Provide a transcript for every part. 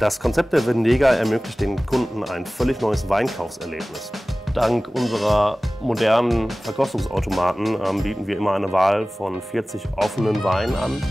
Das Konzept der Vendega ermöglicht den Kunden ein völlig neues Weinkaufserlebnis. Dank unserer modernen Verkostungsautomaten ähm, bieten wir immer eine Wahl von 40 offenen Weinen an,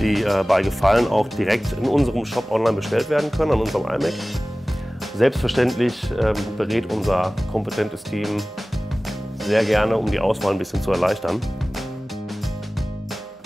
die äh, bei Gefallen auch direkt in unserem Shop online bestellt werden können, an unserem iMac. Selbstverständlich ähm, berät unser kompetentes Team sehr gerne, um die Auswahl ein bisschen zu erleichtern.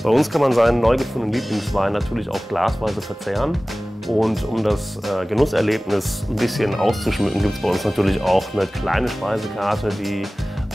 Bei uns kann man seinen neu gefundenen Lieblingswein natürlich auch glasweise verzehren. Und um das äh, Genusserlebnis ein bisschen auszuschmücken, gibt es bei uns natürlich auch eine kleine Speisekarte, die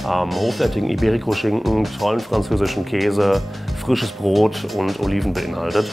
ähm, hochwertigen Iberico-Schinken, tollen französischen Käse, frisches Brot und Oliven beinhaltet.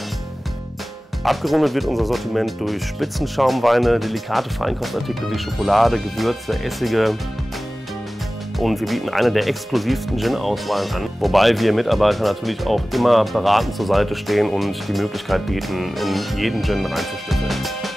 Abgerundet wird unser Sortiment durch Spitzenschaumweine, delikate Feinkostartikel wie Schokolade, Gewürze, Essige, und wir bieten eine der exklusivsten Gin-Auswahlen an, wobei wir Mitarbeiter natürlich auch immer beratend zur Seite stehen und die Möglichkeit bieten, in jeden Gin reinzuschnüffeln.